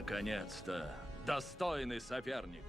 Наконец-то, достойный соперник.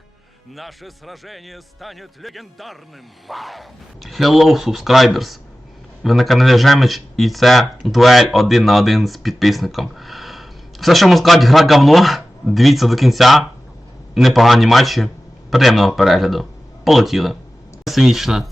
Наше сражение станет легендарным. Hello, subscribers! Ви на каналі Жемич і це дуель один на один з підписником. Все, що можу сказати, гра говно. Дивіться до кінця. Непогані матчі. Приємного перегляду. Полетіли. Смічно.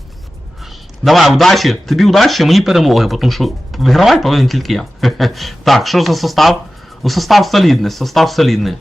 Давай, удачі! Тобі удачі, мені перемоги, тому що вигравати повинен тільки я. так, що за состав? Ну, состав солідний, состав солідний.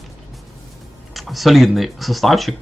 Солідний составчик.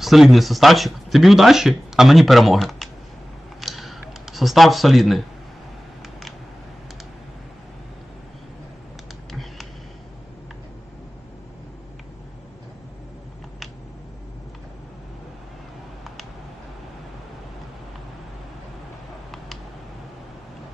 Солідний составчик. Тобі удачі, а мені перемоги. Состав солідний.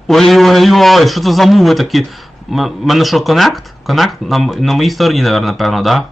Ой-ой-ой, що це за муви такі? У мене що, коннект? Коннект? На, на моїй стороні, напевно, да?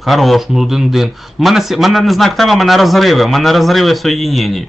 Хорош, ну один-один. У мене, мене не знаю, як тебе, мене розриви. У мене розриви в соєдіненні.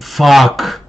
Фак.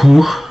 Фух.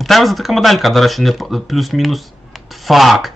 У тебе за така моделька, до речі, не плюс-мінус. Фак.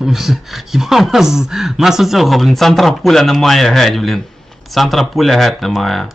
Хіба в нас, в нас оцього, блін, центра пуля немає геть, блін. Центра пуля геть немає.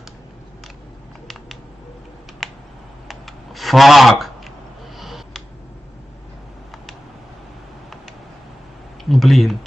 Фак. Блін.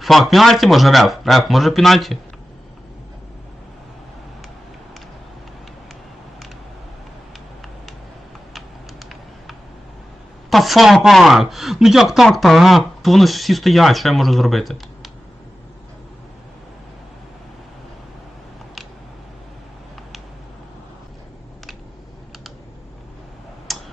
Фак, пенальті може реф? Реф, може пенальті? Та фак! Ну як так та а? То вони ж всі стоять, що я можу зробити?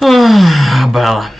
Ах, Бела.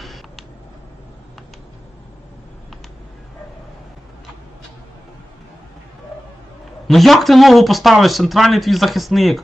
Ну як ти ногу поставиш, центральний твій захисник?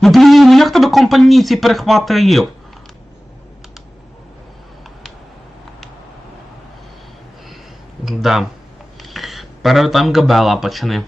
Ну блін, ну як тебе компанії ці перехватив? Да. Перевертаємо Габела, пацани.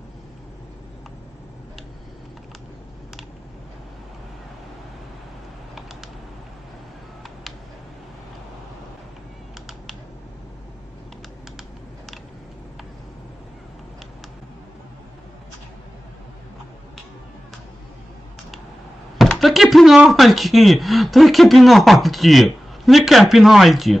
Таке пенальті! Такі пенальті! Яке пенальті?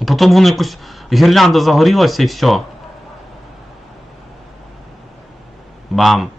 А потім воно якось гірлянда загорілася і все. Бам.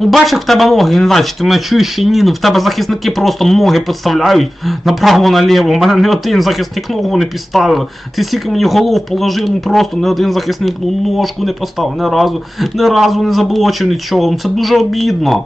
Ну бачиш, в тебе ноги, я не знаю, чи ти мене чуєш чи ні, ну в тебе захисники просто ноги підставляють направо-наліво. У мене не один захисник ногу не підставив. Ти стільки мені голов положив, ну просто не один захисник, ну ножку не поставив, ні разу, ні разу не заблочив нічого. Ну це дуже обідно.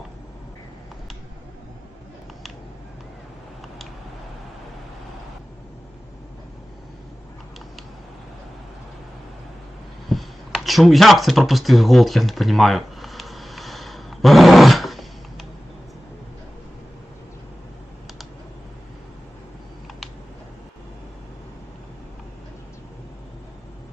Чому як це пропустив голд, я не розумію.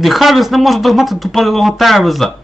Де Хавіс не може догнати тупорилого Тевеза.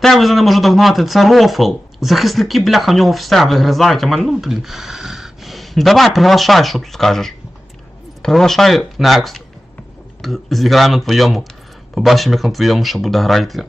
Тевеза не може догнати, це рофл. Захисники, бляха, в нього все вигризають, а мене, ну блін. Давай, приглашай, що тут скажеш. Приглашай next. Зіграємо на твоєму. Побачимо, як на твоєму ще буде грати.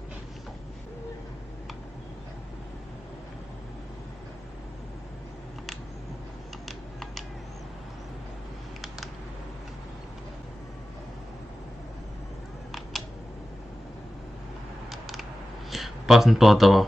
Не то давав.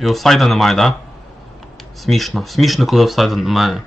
І офсайда немає, да? Смішно. Смішно, коли офсайда немає.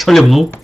Що лівнув?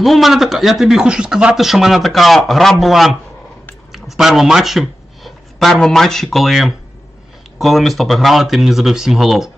Ну, у мене така. Я тобі хочу сказати, що в мене така гра була в першому матчі. В першому матчі, коли. Коли ми з тобою грали, ти мені забив 7 голов.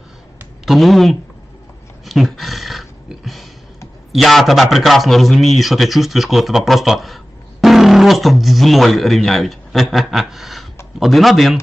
Тому. Я тебе прекрасно розумію, що ти чувствуєш, коли тебе просто. Просто в ноль рівняють. Один-один.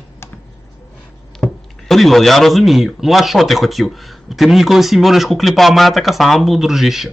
Рівел, я розумію. Ну а що ти хотів? Ти мені коли сімерочку кліпав, мене така сама була дружище.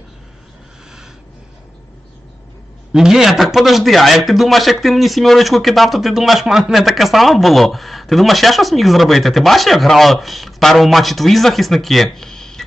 Ні, так подожди, а як ти думаєш, як ти мені сімерочку кидав, то ти думаєш, в мене таке саме було? Ти думаєш, я щось міг зробити? Ти бачиш, як грали в першому матчі твої захисники,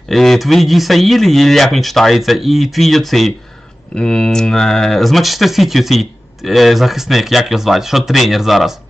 е, твої Дісаїлі, як він читається, і твій оцей е, з Манчестер Сіті оцей е, захисник, як його звати, що тренер зараз.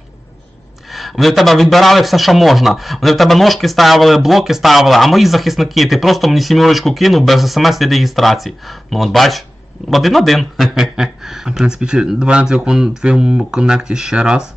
Вони в тебе відбирали все, що можна. Вони в тебе ножки ставили, блоки ставили, а мої захисники, ти просто мені сімерочку кинув без смс і реєстрації. Ну от бач, один-один. В принципі, давай на твоєму, твоєму коннекті ще раз.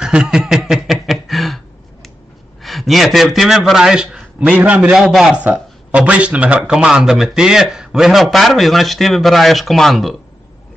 Ні, ти, ти вибираєш. Ми граємо Реал Барса. Обичними командами. Ти виграв перший, значить ти вибираєш команду.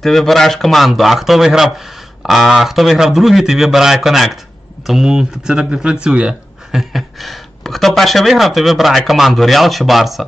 Ти вибираєш команду, а хто виграв. А хто виграв другий, ти вибирає Connect. Тому це так не працює. Хто перший виграв, той вибирає команду Реал чи Барса.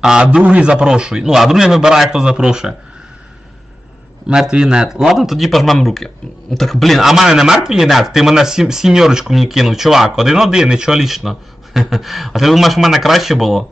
А другий запрошує. Ну, а другий вибирає, хто запрошує. Мертвий нет. Ладно, тоді пожмем руки. Так, блін, а в мене не мертвий нет, ти мене сім, сімерочку мені кинув, чувак, один-один, нічого лічно. А ти думаєш, в мене краще було?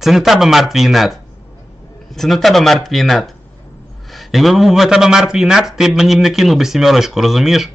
Це не тебе мертвий нет. Це не тебе мертвий нет. Якби був би тебе мертвий нет, ти б мені б не кинув би сімерочку, розумієш?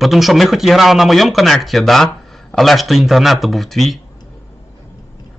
Бо Тому що ми хоч і грали на моєму коннекті, да? Але ж то інтернет то був твій.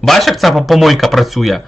Бачиш, як ця помойка працює?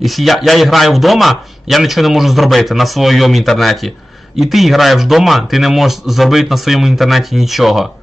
Якщо я, я граю вдома, я нічого не можу зробити на своєму інтернеті. І ти граєш вдома, ти не можеш зробити на своєму інтернеті нічого.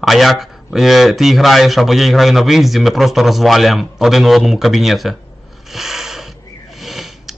А як е, ти граєш або я граю на виїзді, ми просто розвалюємо один у одному кабінеті.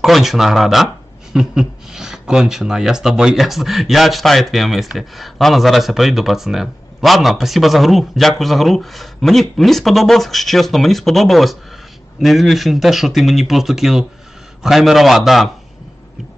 Кончена гра, да? Кончена, я з тобою. Я, я читаю твої мислі. Ладно, зараз я прийду, пацани. Ладно, спасибо за гру, дякую за гру. Мені, мені сподобалось, якщо чесно, мені сподобалось. Не дивлячись те, що ти мені просто кинув. Хаймерова, да.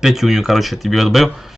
П'ятюню, коротше, тобі відбив.